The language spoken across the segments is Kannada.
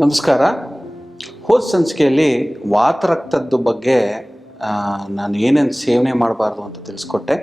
ನಮಸ್ಕಾರ. ಹೋದ ಸಂಚಿಕೆಯಲ್ಲಿ ರಕ್ತದ್ದು ಬಗ್ಗೆ ನಾನು ಏನೇನು ಸೇವನೆ ಮಾಡಬಾರ್ದು ಅಂತ ತಿಳಿಸ್ಕೊಟ್ಟೆ.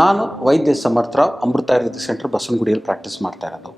ನಾನು ವೈದ್ಯ ಸಮರ್ಥ ಅಮೃತ ಆಯುರ್ವೇದಿಕ್ ಸೆಂಟರ್ ಬಸವನಗುಡಿಯಲ್ಲಿ ಪ್ರಾಕ್ಟೀಸ್ ಮಾಡ್ತಾ ಇರೋದು.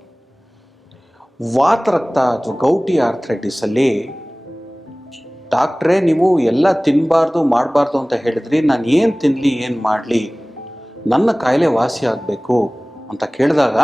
ವಾತರಕ್ತ ಅಥವಾ ಗೌಟಿ ಆರ್ಥ್ರೈಟಿಸಲ್ಲಿ ಡಾಕ್ಟ್ರೇ, ನೀವು ಎಲ್ಲ ತಿನ್ನಬಾರ್ದು ಮಾಡಬಾರ್ದು ಅಂತ ಹೇಳಿದ್ರಿ, ನಾನು ಏನು ತಿನ್ನಲಿ ಏನು ಮಾಡಲಿ, ನನ್ನ ಕಾಯಿಲೆ ವಾಸಿ ಆಗಬೇಕು ಅಂತ ಕೇಳಿದಾಗ,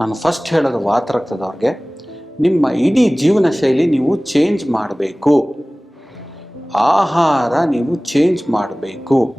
ನಾನು ಫಸ್ಟ್ ಹೇಳೋದು ವಾತರಕ್ತದವ್ರಿಗೆ ನಿಮ್ಮ ಇಡೀ ಜೀವನ ಶೈಲಿ ನೀವು ಚೇಂಜ್ ಮಾಡಬೇಕು. ಆಹಾರ ನೀವು ಚೇಂಜ್ ಮಾಡಬೇಕು.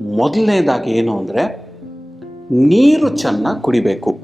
ಮೊದಲನೇದಾಗಿ ಏನು ಅಂದರೆ, ನೀರು ಚೆನ್ನಾಗಿ ಕುಡಿಬೇಕು.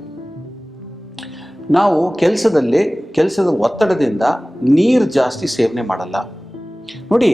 ನಾವು ಕೆಲಸದಲ್ಲಿ, ಕೆಲಸದ ಒತ್ತಡದಿಂದ ನೀರು ಜಾಸ್ತಿ ಸೇವನೆ ಮಾಡಲ್ಲ. ನೋಡಿ,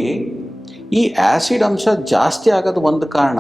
ಈ ಆ್ಯಸಿಡ್ ಅಂಶ ಜಾಸ್ತಿ ಆಗೋದು ಒಂದು ಕಾರಣ,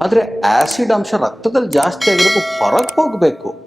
ಆದರೆ ಆ್ಯಸಿಡ್ ಅಂಶ ರಕ್ತದಲ್ಲಿ ಜಾಸ್ತಿ ಆಗಿರೋದು ಹೊರಗೆ ಹೋಗಬೇಕು.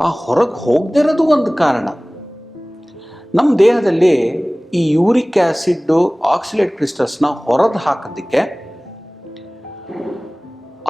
ಆ ಹೊರಗೆ ಹೋಗದಿರೋದು ಒಂದು ಕಾರಣ. ನಮ್ಮ ದೇಹದಲ್ಲಿ ಈ ಯೂರಿಕ್ ಆ್ಯಸಿಡ್ಡು ಆಕ್ಸಿಲೇಟ್ ಕ್ರಿಸ್ಟಲ್ಸ್ನ ಹೊರದು ಹಾಕೋದಕ್ಕೆ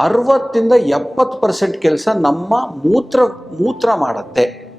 ಅರವತ್ತಿಂದ ಎಪ್ಪತ್ತು ಪರ್ಸೆಂಟ್ ಕೆಲಸ ನಮ್ಮ ಮೂತ್ರ ಮೂತ್ರ ಮಾಡುತ್ತೆ.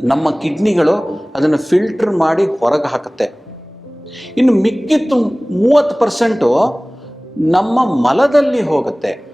ನಮ್ಮ ಕಿಡ್ನಿಗಳು ಅದನ್ನು ಫಿಲ್ಟರ್ ಮಾಡಿ ಹೊರಗೆ ಹಾಕುತ್ತೆ. ಇನ್ನು ಮಿಕ್ಕಿತ್ತು ಮೂವತ್ತು ಪರ್ಸೆಂಟು ನಮ್ಮ ಮಲದಲ್ಲಿ ಹೋಗುತ್ತೆ.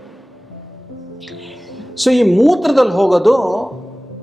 ಸೊ ಈ ಮೂತ್ರದಲ್ಲಿ ಹೋಗೋದು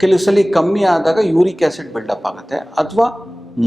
ಕೆಲವು ಸಲ ಕಮ್ಮಿ ಆದಾಗ ಯೂರಿಕ್ ಆ್ಯಸಿಡ್ ಬಿಲ್ಡಪ್ ಆಗುತ್ತೆ. ಅಥವಾ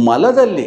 ಮಲದಲ್ಲಿ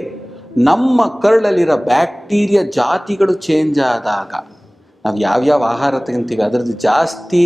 ನಮ್ಮ ಕರಳಲ್ಲಿರೋ ಬ್ಯಾಕ್ಟೀರಿಯಾ ಜಾತಿಗಳು ಚೇಂಜ್ ಆದಾಗ, ನಾವು ಯಾವ್ಯಾವ ಆಹಾರ ತಗೊಂತೀವಿ, ಅದರದ್ದು ಜಾಸ್ತಿ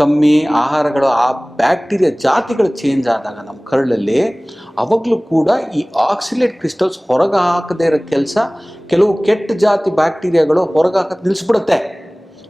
ಕಮ್ಮಿ ಆಹಾರಗಳು ಆ ಬ್ಯಾಕ್ಟೀರಿಯಾ ಜಾತಿಗಳು ಚೇಂಜ್ ಆದಾಗ ನಮ್ಮ ಕರಳಲ್ಲಿ ಅವಾಗಲೂ ಕೂಡ ಈ ಆಕ್ಸಿಲೇಟ್ ಕ್ರಿಸ್ಟಲ್ಸ್ ಹೊರಗೆ ಹಾಕದೇ ಇರೋ ಕೆಲಸ, ಕೆಲವು ಕೆಟ್ಟ ಜಾತಿ ಬ್ಯಾಕ್ಟೀರಿಯಾಗಳು ಹೊರಗೆ ಹಾಕೋದು ನಿಲ್ಲಿಸ್ಬಿಡುತ್ತೆ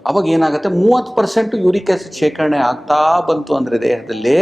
ಅವಾಗ ಏನಾಗುತ್ತೆ? ಮೂವತ್ತು ಪರ್ಸೆಂಟ್ ಯೂರಿಕ್ ಆ್ಯಸಿಡ್ ಶೇಖರಣೆ ಆಗ್ತಾ ಬಂತು ಅಂದರೆ ದೇಹದಲ್ಲಿ,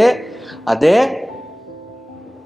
ಅದೇ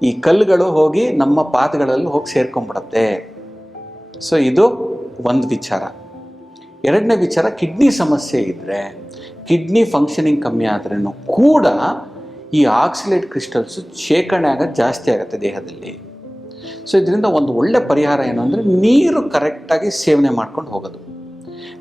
ಈ ಕಲ್ಲುಗಳು ಹೋಗಿ ನಮ್ಮ ಪಾದಗಳಲ್ಲಿ ಹೋಗಿ ಸೇರ್ಕೊಂಬಿಡತ್ತೆ ಸೊ ಇದು ಒಂದು ವಿಚಾರ. ಎರಡನೇ ವಿಚಾರ, ಕಿಡ್ನಿ ಸಮಸ್ಯೆ ಇದ್ದರೆ ಕಿಡ್ನಿ ಫಂಕ್ಷನಿಂಗ್ ಕಮ್ಮಿ ಆದ್ರೂ ಕೂಡ ಈ ಆಕ್ಸಿಲೇಟ್ ಕ್ರಿಸ್ಟಲ್ಸು ಶೇಖರಣೆ ಆಗೋದು ಜಾಸ್ತಿ ಆಗುತ್ತೆ ದೇಹದಲ್ಲಿ. ಸೊ ಇದರಿಂದ ಒಂದು ಒಳ್ಳೆ ಪರಿಹಾರ ಏನು ಅಂದರೆ ನೀರು ಕರೆಕ್ಟಾಗಿ ಸೇವನೆ ಮಾಡ್ಕೊಂಡು ಹೋಗೋದು.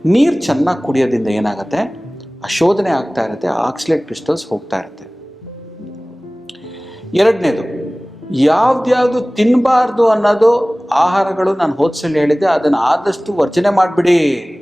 ನೀರು ಚೆನ್ನಾಗಿ ಕುಡಿಯೋದ್ರಿಂದ ಏನಾಗುತ್ತೆ? ಶೋಧನೆ ಆಗ್ತಾ ಇರುತ್ತೆ, ಆಕ್ಸಿಲೇಟ್ ಕ್ರಿಸ್ಟಲ್ಸ್ ಹೋಗ್ತಾ ಇರುತ್ತೆ. ಎರಡನೇದು, ಯಾವ್ದ್ಯಾವುದು ತಿನ್ನಬಾರ್ದು ಅನ್ನೋದು ಆಹಾರಗಳು ನಾನು ಹೋದ್ಸಲ ಹೇಳಿದ್ದೆ, ಅದನ್ನು ಆದಷ್ಟು ವರ್ಜನೆ ಮಾಡಿಬಿಡಿ.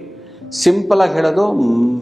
ಸಿಂಪಲಾಗಿ ಹೇಳೋದು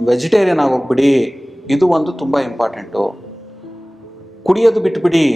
ವೆಜಿಟೇರಿಯನ್ ಆಗೋಗ್ಬಿಡಿ. ಇದು ಒಂದು ತುಂಬ ಇಂಪಾರ್ಟೆಂಟು. ಕುಡಿಯೋದು ಬಿಟ್ಬಿಡಿ,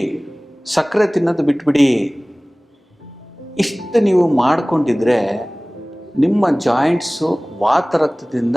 ಸಕ್ಕರೆ ತಿನ್ನೋದು ಬಿಟ್ಬಿಡಿ. ಇಷ್ಟು ನೀವು ಮಾಡ್ಕೊಂಡಿದ್ರೆ ನಿಮ್ಮ ಜಾಯಿಂಟ್ಸು ವಾತರಕ್ತದಿಂದ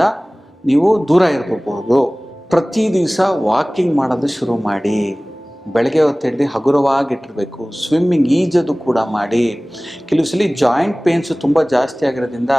ನೀವು ದೂರ ಇರಬಹುದು ಪ್ರತಿ ದಿವಸ ವಾಕಿಂಗ್ ಮಾಡೋದು ಶುರು ಮಾಡಿ. ಬೆಳಗ್ಗೆ ಹೊತ್ತೆಲ್ಲಿ ಹಗುರವಾಗಿಟ್ಟಿರಬೇಕು ಸ್ವಿಮ್ಮಿಂಗ್ ಈಜೋದು ಕೂಡ ಮಾಡಿ. ಕೆಲವು ಸಲ ಜಾಯಿಂಟ್ ಪೇನ್ಸು ತುಂಬ ಜಾಸ್ತಿ ಆಗಿರೋದ್ರಿಂದ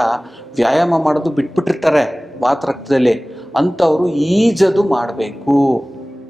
ವ್ಯಾಯಾಮ ಮಾಡೋದು ಬಿಟ್ಬಿಟ್ಟಿರ್ತಾರೆ ವಾತರಕ್ತದಲ್ಲಿ ಅಂಥವರು ಈಜದು ಮಾಡಬೇಕು.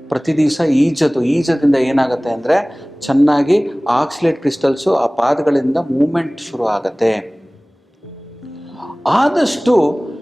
ಪ್ರತಿ ದಿವಸ ಈಜದು. ಈಜದಿಂದ ಏನಾಗುತ್ತೆ ಅಂದರೆ ಚೆನ್ನಾಗಿ ಆಕ್ಸಿಲೇಟ್ ಕ್ರಿಸ್ಟಲ್ಸು ಆ ಪಾದಗಳಿಂದ ಮೂಮೆಂಟ್ ಶುರು ಆಗುತ್ತೆ. ಆದಷ್ಟು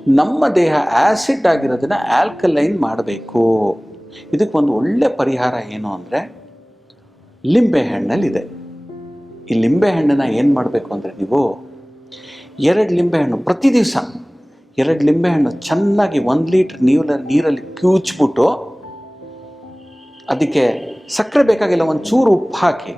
ನಮ್ಮ ದೇಹ ಆ್ಯಸಿಡ್ ಆಗಿರೋದನ್ನು ಆಲ್ಕಲೈನ್ ಮಾಡಬೇಕು. ಇದಕ್ಕೆ ಒಂದು ಒಳ್ಳೆ ಪರಿಹಾರ ಏನು ಅಂದರೆ ಲಿಂಬೆಹಣ್ಣಲ್ಲಿದೆ ಈ ಲಿಂಬೆಹಣ್ಣನ್ನು ಏನು ಮಾಡಬೇಕು ಅಂದರೆ ನೀವು ಎರಡು ಲಿಂಬೆಹಣ್ಣು ಪ್ರತಿ ದಿವಸ ಎರಡು ಲಿಂಬೆಹಣ್ಣು ಚೆನ್ನಾಗಿ ಒಂದು ಲೀಟ್ರ್ ನೀರಲ್ಲಿ ನೀರಲ್ಲಿ ಕ್ಯೂಚ್ಬಿಟ್ಟು ಅದಕ್ಕೆ ಸಕ್ಕರೆ ಬೇಕಾಗಿಲ್ಲ, ಒಂದು ಚೂರು ಉಪ್ಪು ಹಾಕಿ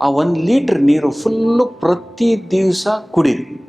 ಆ ಒಂದು ಲೀಟ್ರ್ ನೀರು ಫುಲ್ಲು ಪ್ರತಿ ದಿವಸ ಕುಡೀರಿ.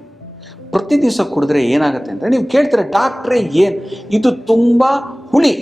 ಪ್ರತಿ ದಿವಸ ಕುಡಿದ್ರೆ ಏನಾಗುತ್ತೆ ಅಂದರೆ ನೀವು ಕೇಳ್ತೀರ, ಡಾಕ್ಟ್ರೇ, ಏನು? ಇದು ತುಂಬ ಹುಳಿ,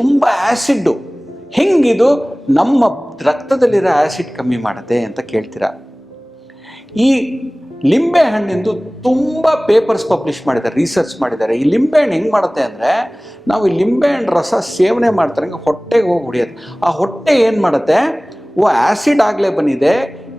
ತುಂಬ ಆ್ಯಸಿಡ್ಡು ಹೆಂಗಿದು ನಮ್ಮ ರಕ್ತದಲ್ಲಿರೋ ಆ್ಯಸಿಡ್ ಕಮ್ಮಿ ಮಾಡುತ್ತೆ ಅಂತ ಕೇಳ್ತೀರ? ಈ ಲಿಂಬೆ ಹಣ್ಣಿಂದು ತುಂಬ ಪೇಪರ್ಸ್ ಪಬ್ಲಿಷ್ ಮಾಡಿದ್ದಾರೆ, ರಿಸರ್ಚ್ ಮಾಡಿದ್ದಾರೆ. ಈ ಲಿಂಬೆ ಹಣ್ಣು ಹೆಂಗೆ ಮಾಡುತ್ತೆ ಅಂದರೆ, ನಾವು ಈ ಲಿಂಬೆ ಹಣ್ಣು ರಸ ಸೇವನೆ ಮಾಡ್ತಾರೆ ಹೊಟ್ಟೆಗೆ ಹೋಗಿ ಹೊಡಿಯೋದು ಆ ಹೊಟ್ಟೆ ಏನು ಮಾಡುತ್ತೆ, ಓ ಆ್ಯಸಿಡ್ ಆಗಲೇ ಬಂದಿದೆ,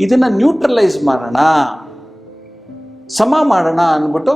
ಇದನ್ನು ನ್ಯೂಟ್ರಲೈಸ್ ಮಾಡೋಣ. ಸಮ ಮಾಡೋಣ ಅಂದ್ಬಿಟ್ಟು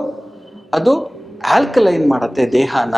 ಅದು ಆಲ್ಕಲೈನ್ ಮಾಡುತ್ತೆ ದೇಹನ.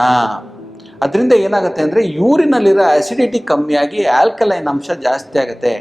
ಅದರಿಂದ ಏನಾಗುತ್ತೆ ಅಂದರೆ ಯೂರಿನಲ್ಲಿರೋ ಆ್ಯಸಿಡಿಟಿ ಕಮ್ಮಿಯಾಗಿ ಆಲ್ಕಲೈನ್ ಅಂಶ ಜಾಸ್ತಿ ಆಗುತ್ತೆ.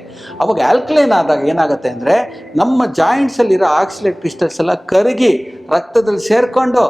ಅವಾಗ ಆಲ್ಕಲೈನ್ ಆದಾಗ ಏನಾಗುತ್ತೆ ಅಂದರೆ ನಮ್ಮ ಜಾಯಿಂಟ್ಸಲ್ಲಿರೋ ಆಕ್ಸಿಲೇಟ್ ಕ್ರಿಸ್ಟಲ್ಸ್ ಎಲ್ಲ ಕರಗಿ ರಕ್ತದಲ್ಲಿ ಸೇರಿಕೊಂಡು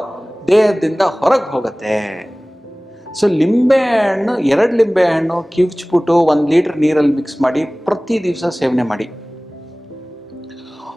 ದೇಹದಿಂದ ಹೊರಗೆ ಹೋಗುತ್ತೆ. ಸೊ ಲಿಂಬೆಹಣ್ಣು ಎರಡು ಲಿಂಬೆಹಣ್ಣು ಕಿವುಚ್ಬಿಟ್ಟು ಒಂದು ಲೀಟ್ರ್ ನೀರಲ್ಲಿ ಮಿಕ್ಸ್ ಮಾಡಿ ಪ್ರತಿ ದಿವಸ ಸೇವನೆ ಮಾಡಿ.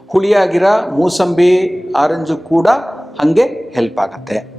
ಹುಳಿಯಾಗಿರೋ ಮೂಸಂಬಿ, ಆರೆಂಜು ಕೂಡ ಹಾಗೆ ಹೆಲ್ಪ್ ಆಗುತ್ತೆ.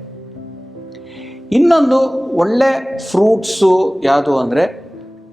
ಇನ್ನೊಂದು ಒಳ್ಳೆ ಫ್ರೂಟ್ಸು ಯಾವುದು ಅಂದರೆ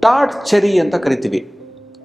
ಟಾಟ್ ಚೆರಿ ಅಂತ ಕರಿತೀವಿ.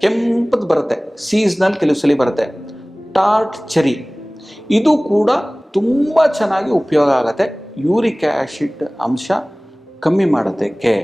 ಕೆಂಪದು ಬರುತ್ತೆ ಸೀಸ್ನಲ್ ಕೆಲವು ಸಲ ಬರುತ್ತೆ. ಟಾಟ್ ಚೆರಿ. ಇದು ಕೂಡ ತುಂಬ ಚೆನ್ನಾಗಿ ಉಪಯೋಗ ಆಗುತ್ತೆ. ಯೂರಿಕ್ ಆ್ಯಸಿಡ್ ಅಂಶ ಕಮ್ಮಿ ಮಾಡೋದಕ್ಕೆ.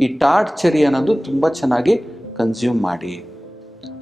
ಈ ಟಾಟ್ ಚೆರಿ ಅನ್ನೋದು ತುಂಬ ಚೆನ್ನಾಗಿ ಕನ್ಸ್ಯೂಮ್ ಮಾಡಿ.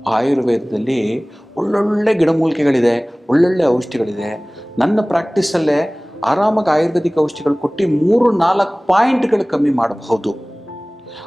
ಆಯುರ್ವೇದದಲ್ಲಿ ಒಳ್ಳೊಳ್ಳೆ ಗಿಡಮೂಲಿಕೆಗಳಿದೆ, ಒಳ್ಳೊಳ್ಳೆ ಔಷಧಿಗಳಿದೆ. ನನ್ನ ಪ್ರಾಕ್ಟೀಸಲ್ಲೇ ಆರಾಮಾಗಿ ಆಯುರ್ವೇದಿಕ್ ಔಷಧಿಗಳು ಕೊಟ್ಟು ಮೂರು, ನಾಲ್ಕು ಪಾಯಿಂಟ್ಗಳು ಕಮ್ಮಿ ಮಾಡಬಹುದು.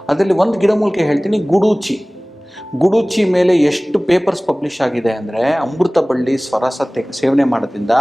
ಅದರಲ್ಲಿ ಒಂದು ಗಿಡಮೂಲಿಕೆ ಹೇಳ್ತೀನಿ, ಗುಡೂಚಿ. ಗುಡೂಚಿ ಮೇಲೆ ಎಷ್ಟು ಪೇಪರ್ಸ್ ಪಬ್ಲಿಷ್ ಆಗಿದೆ ಅಂದರೆ ಅಮೃತ ಬಳ್ಳಿ ಸ್ವರಸ ಸೇವನೆ ಮಾಡೋದ್ರಿಂದ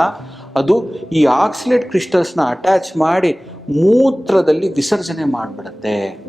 ಅದು ಈ ಆಕ್ಸಿಲೇಟ್ ಕ್ರಿಸ್ಟಲ್ಸ್ನ ಅಟ್ಯಾಚ್ ಮಾಡಿ ಮೂತ್ರದಲ್ಲಿ ವಿಸರ್ಜನೆ ಮಾಡಿಬಿಡುತ್ತೆ.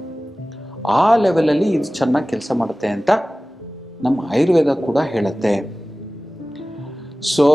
ಆ ಲೆವೆಲಲ್ಲಿ ಇದು ಚೆನ್ನಾಗಿ ಕೆಲಸ ಮಾಡುತ್ತೆ ಅಂತ ನಮ್ಮ ಆಯುರ್ವೇದ ಕೂಡ ಹೇಳುತ್ತೆ. ಸೊ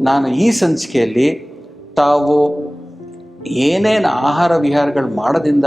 ನಾನು ಈ ಸಂಚಿಕೆಯಲ್ಲಿ ತಾವು ಏನೇನು ಆಹಾರ ವಿಹಾರಗಳು ಮಾಡೋದ್ರಿಂದ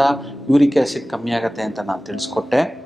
ಯೂರಿಕ್ ಆ್ಯಸಿಡ್ ಕಮ್ಮಿ ಆಗುತ್ತೆ ಅಂತ ನಾನು ತಿಳಿಸ್ಕೊಟ್ಟೆ.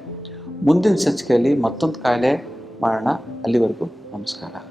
ಮುಂದಿನ ಸಂಚಿಕೆಯಲ್ಲಿ ಮತ್ತೊಂದು ಕಾಯಿಲೆ ಮಾಡೋಣ. ಅಲ್ಲಿವರೆಗೂ ನಮಸ್ಕಾರ.